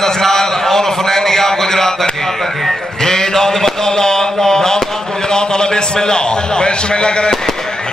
جناز اسرار اور فنینی آپ گجرات تک یہ داد بطالا رام گجرات اللہ بسم اللہ۔ بسم اللہ کریں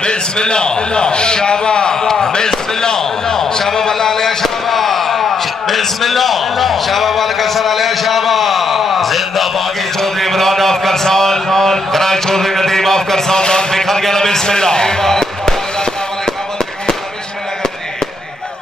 بسم اللہ۔ شابہ بسم اللہ۔ شابہ بلا علیہ شابہ بسم اللہ۔ شابہ بالکسر علیہ شابہ زندہ باغی چودری عمران آفکر سال۔ کرائے چودری ندیم آفکر سال داد بکھر گیا بسم اللہ۔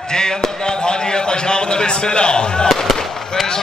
جی اندر داد حاجی اتشامت بسم اللہ۔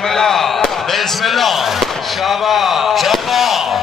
بسم اللہ۔ بسم اللہ شابہ شابہ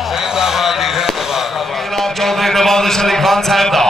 زندہ بادی زندہ باد۔ جناب نواز شریف خان صاحب دا۔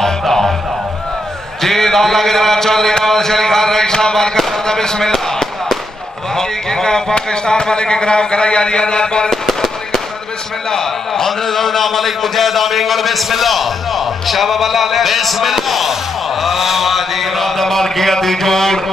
جی دادا کے جناب چودری نواز شریف خان رئیس صاحب بسم اللہ۔ کے کا پاکستان والے کے گرام کرائی آ رہی ہے اللہ پر بسم اللہ حضرت اللہ ملک مجاہد آمینگل بسم اللہ شابہ بلا علیہ بسم اللہ کیا دی جوڑ۔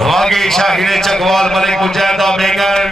واگی شاہین چکوال ملک مجاہد آمینگل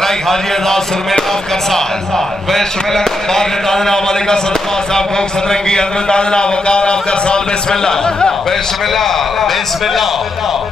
کرائی حاجی ازاد سرمین آفکر سال۔ بسم اللہ حضرت دادنا ملکہ صدقہ صاحب کو صدرنگی حضرت دادنا وقار آفکر سال۔ بسم اللہ۔ بسم اللہ۔ بسم اللہ۔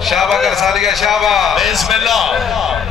شابہ کر سالیہ شابہ بسم اللہ۔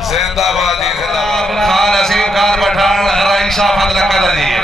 زندہ بادی زندہ خان عظیم خان پٹھان رئیس صاحب حد لکھا جی۔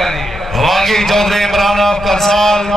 واگی چودری عمران آفکر سال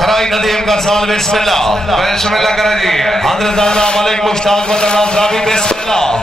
کرائی ندیم کا سال۔ بسم اللہ۔ بسم اللہ کرا جی۔ حضرت دادنا ملک مشتاق وطن آفرابی بسم اللہ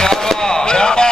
شابہ شابہ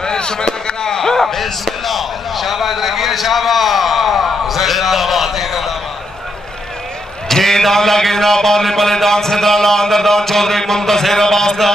بسم اللہ کرا بسم اللہ جی دالا کے جناب پارلے پلے دان سے دالا اندر دان چودری منتصر عباس دا۔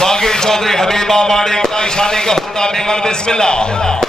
واقعی چودری حبیبہ ماڑی کلائی شانی کا خدا بیمن بسم اللہ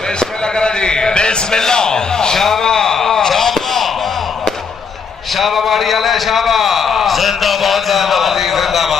بسم اللہ کرا جی۔ بسم اللہ شابہ شابہ شابہ باری علیہ شابہ زندہ باد زندہ باد۔ زندہ باد۔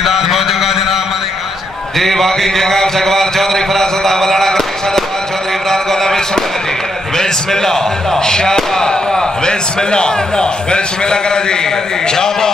جی داد فوجوں کا جناب ملک جی باقی جنگاب چکوال چودری فراست آولانا کلی صدفان چودری عمران گولا بسم اللہ جی بسم اللہ شابہ بسم اللہ بسم اللہ کرا جی شابہ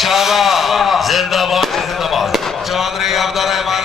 شابہ زندہ باد زندہ باد چودری عبدالرحمان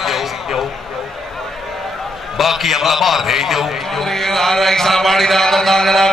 باقی مار بھیج دیو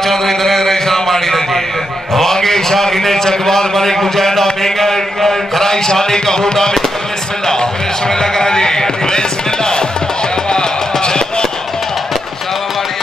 چودری درے رئیسان ماڑی دا جی واقعی شاہین چکوال ملک مجاہدہ بینگر کرائی شانی کا خدا بیمن بسم اللہ بسم اللہ کرا جی بسم اللہ شابہ شابہ شابہ ماڑی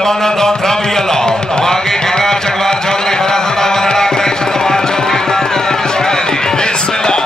زمانہ دان ترابی اللہ۔ آگے جنگاب چکوار چودری فراست آولانا کلی صدفان چودری عمران گولا بسم اللہ بسم اللہ۔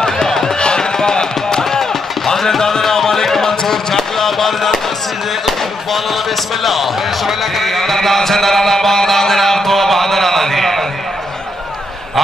حضرت دادنا مالک منصور چاکلا باردان مسجد اقبال بسم اللہ بسم اللہ۔ کرا دردان سے درانا باردان جناب تو بہادر آنا جی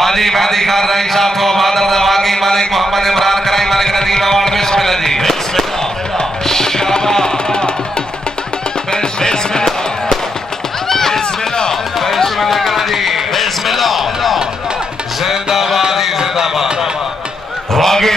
آجی مہدی خان رئیس صاحب تو بہادر دواگی ملک محمد عمران کرائی ملک ندیم اوارڈ بسم اللہ جی۔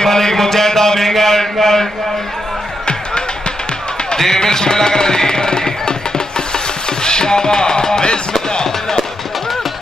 ملک مجاہدہ بینگر جی بسم اللہ کرا جی شابہ بسم اللہ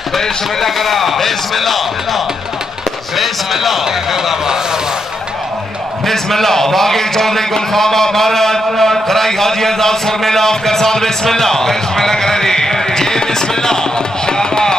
بسم اللہ کرا بسم اللہ بسم اللہ زندہ باد بسم اللہ واقعی چودری گلفامہ بھارت کرائی حاجی ازاد سرمیلہ آپ کا ساتھ بسم اللہ بسم اللہ کرا جی جی بسم اللہ شابہ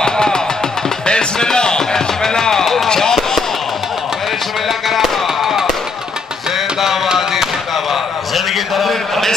بسم اللہ بسم اللہ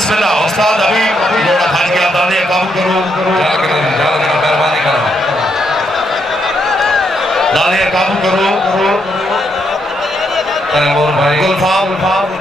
بسم اللہ استاد ابھی لوڑا کھاج گیا دانے قابل کرو۔ چل کرا مہربانی کرا دانے قابل کرو۔ تیمور بھائی۔ گلفام گلفام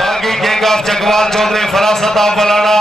باقی گینگ آف چکوال چودری فراست آف بلانا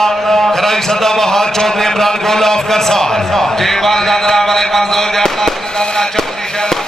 کرائی صدا بہار چودری عمران گول آف کرسان۔ جی بار جاندرہ ملک منظور جاندرہ چودری شہر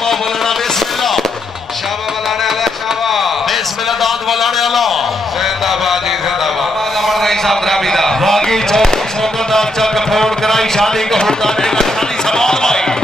اتشامہ بولنا بسم اللہ۔ شابہ بلانے علیہ شابہ بسم اللہ داد بلانے اللہ زندہ بادی زندہ باد نمبر رئیس صاحب درابیدہ۔ باقی چودری شوکت آف چک پھوڑ کرائی شانی کو ہوتا دے گا شانی سوال بھائی۔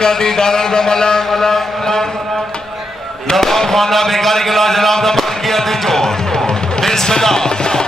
قاضی دارر دا ملا۔ نواب خانہ بیکاری کے لاجناب دا پڑھ دی جو بسم اللہ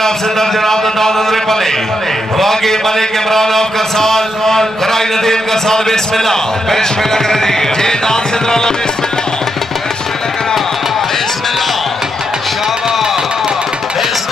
جناب صدر جناب دندان نظر پلے۔ واقعی کے عمران آپ کا سال غرائی ندیم کا سال بسم اللہ۔ بسم اللہ کر دی جے دان صدر اللہ بسم اللہ۔ بسم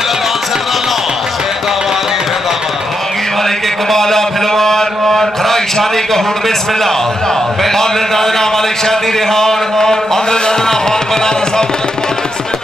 شانی کا ہون بسم اللہ۔ آندر دادنا مالک شادی ریحان۔ آندر دادنا حال بنا رسا بسم اللہ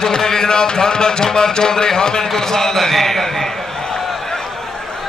چوہدری جناب خان دا چھمبر چوہدری حامد کو سال دا جی۔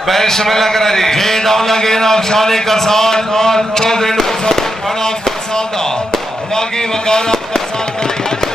بہن شمیلہ کرا جی۔ جی ڈاؤن لگے جناب شانی کرسان ہاں۔ چوہدری نو سال بڑا کرسان دا۔ باقی وقارہ کرسان دا۔ ہی حاجی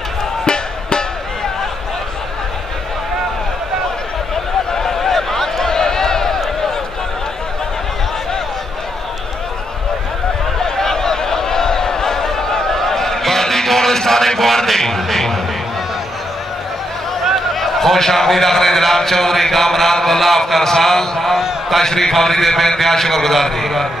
شریف آوری دے میں انتہا شکر گزار دی۔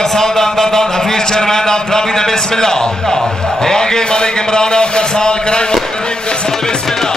افتر صاحب دا اندر حفیظ چرمین آپ ڈرابی نے بسم اللہ آگے ملک عمران افتر صاحب کرائی ملک عمران افتر صاحب بسم اللہ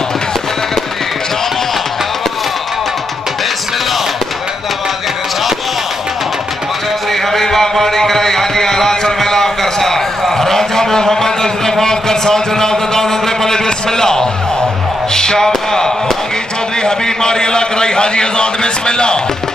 راجہ محمد اشرف آپ کا ساتھ جناب دان حضرت علی بسم اللہ شابہ آگی چودری حبیب ماری اللہ کرائی حاجی آزاد بسم اللہ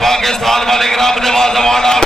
پاکستان والے گرام نواز زمانہ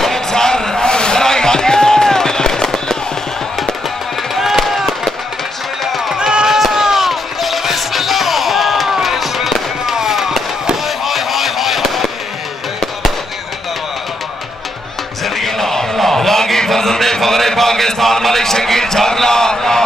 کے جھارنا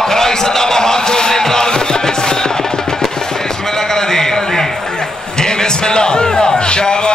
کرائی صدا بہان جو نے بلال بسم اللہ کرا دی یہ جی، بسم اللہ۔ شعبہ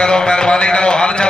کرو، مہربانی کرو۔ حال چلو۔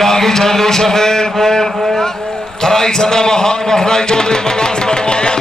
باغی چودری شہر۔ ترائی صدا مہان مہرائی چودری مقاس بنوایا۔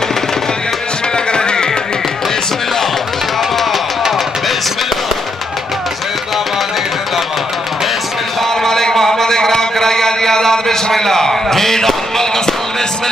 بسم اللہ بسم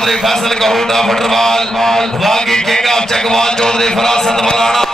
چودری فیصل کہوٹا فٹروال واقعی کینگا چکوال چودری فراست بلانا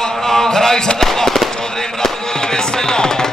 خرائی صدر چودری گولا بسم اللہ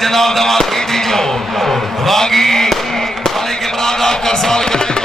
جناب دمال کی دیجو باغی کے سال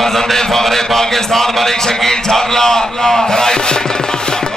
فرزند فخر پاکستان ملک شکیل چھاڑلا درائی ملک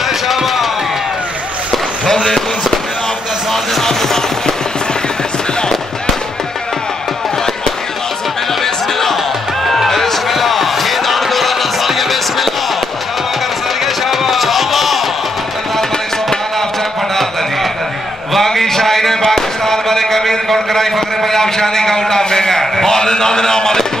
Assalamu alaikum.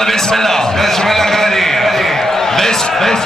بسم اللہ بس بس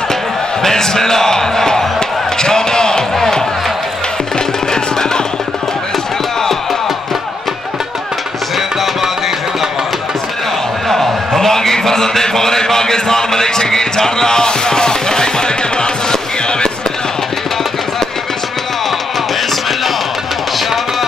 بسم اللہ شابہ بسم اللہ فرزند پاکستان ملک شکیر چھاڑ رہا کرائی ملک عمران صدر کیا بسم اللہ بسم اللہ شابہ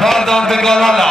بردان بگالا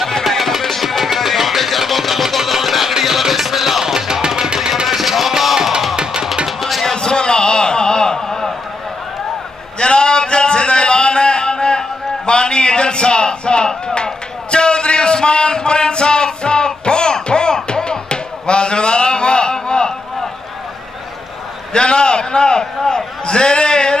زیر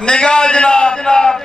نگاہ جناب،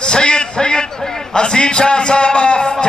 سید سید حسیب شاہ صاحب آف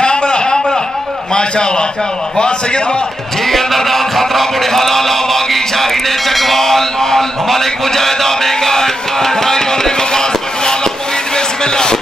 ماشاءاللہ۔ واہ، سید واہ۔ جی اندر دان خطرہ بڑی حلالا باغی شاہین چکوال۔ ملک مجاہدہ میں مینگان کرائی چودھری مقاس پٹوالا مرید بسم اللہ۔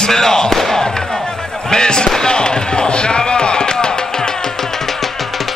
بسم اللہ بسم اللہ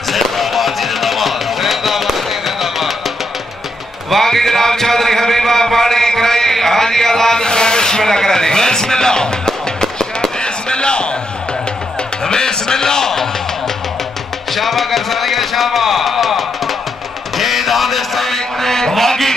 زندہ آباد جی زندہ آباد باقی جناب چودھری حبیبہ پاڑی کرائی حاجی آزاد بسم اللہ کرا دی بسم اللہ بسم اللہ بسم اللہ شابہ کرسالیہ شابہ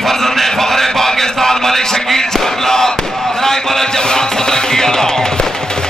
فرزند فخر پاکستان ملک شکیل چھوٹلا کرائی ملک جبران صدر کی اللہ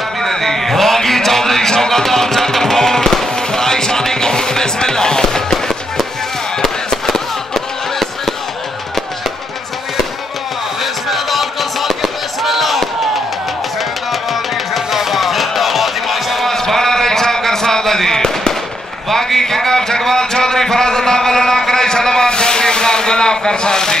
کی کنگ آف جگوال چودری فراز عطا مولانا کرائی سلوار چودری بلال گلاب کرسان جی۔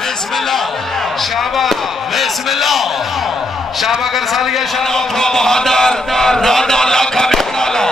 بسم اللہ شابہ بسم اللہ شابہ کرسان کرسالیہ شابہ اپنا بہادر۔ نادا لاکھا بکرالا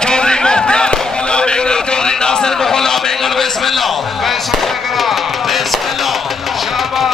چودری مختیار مغلا بگر چودری ناصر مغلا بگر بسم اللہ بسم اللہ بسم اللہ شابہ۔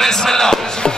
بسم اللہ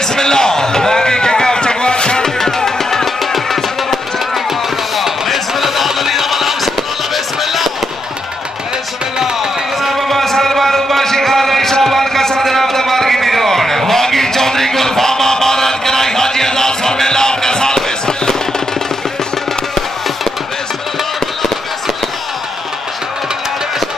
Bismillah.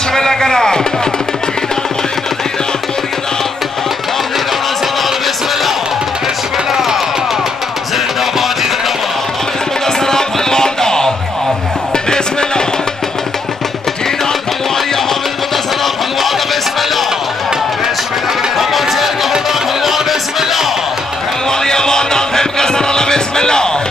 échame la cara.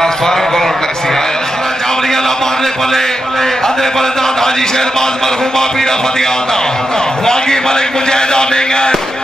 Transform کو نوٹ کر سکھایا چاوری اللہ مارنے پلے۔ ادھے پلے داد حاجی شہر باز مرحومہ پیڑا فتی آتا۔ راگی ملک مجہدہ میں گئے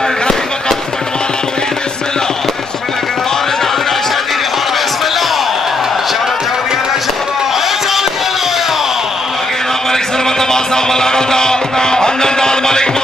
ملک